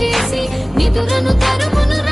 చేసి నిధులను తరుమును